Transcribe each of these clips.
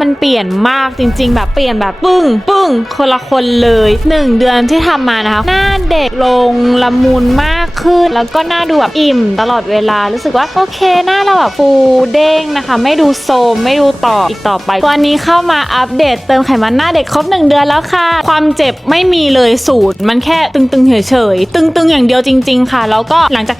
มันเปลี่ยนมากจริง ๆ แบบเปลี่ยนแบบปึ้งปึ้งคนละคนเลยหนึ่งเดือนที่ทำมานะคะ หน้าเด็กลงละมุนมากขึ้น แล้วก็หน้าดูแบบอิ่มตลอดเวลารู้สึกว่าโอเคหน้าเราแบบฟูเด้งนะคะ ไม่ดูโซมไม่ดูต่ออีกต่อไป วันนี้เข้ามาอัปเดตเติมไขมันหน้าเด็กครบ 1 เดือนแล้วค่ะ ความเจ็บไม่มีเลยสูตร มันแค่ตึงๆเฉยๆตึงๆอย่างเดียวจริง ๆ ค่ะ แล้วก็หลังจาก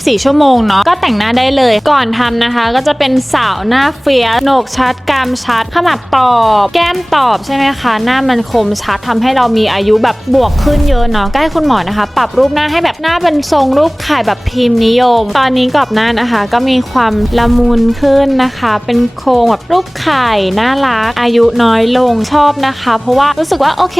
24 ชั่วโมงเนาะก็แต่งหน้าได้เลย ก่อนทำนะคะ ก็จะเป็นสาวหน้าเฟียสโหนกชัดกรามชัดขมับตอบ แก้มตอบใช่ไหมคะ หน้ามันคมชัดทำให้เรามีอายุแบบบวกขึ้นเยอะเนาะใก็ให้คุณหมอนะคะ ปรับรูปหน้าให้แบบหน้าเป็นทรงรูปไข่แบบพิมพ์นิยม ตอนนี้กรอบหน้านะคะ ก็มีความละมุนขึ้นนะคะ เป็นโครงแบบรูปไข่น่ารักอายุน้อยลงชอบนะคะ เพราะว่ารู้สึกว่าโอเค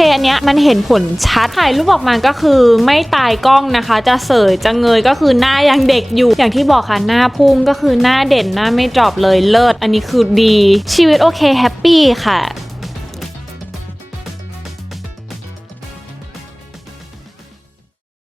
อันเนี้ยมันเห็นผลชัดถ่ายรูปออกมาก็คือไม่ตายกล้องนะคะ จะเสยจะเงยก็คือหน้ายังเด็กอยู่ อย่างที่บอกค่ะหน้าพุ่งก็คือหน้าเด่นหน้าไม่ดรอปเลยเลิศอันนี้คือดี ชีวิตโอเคแฮปปี้ค่ะ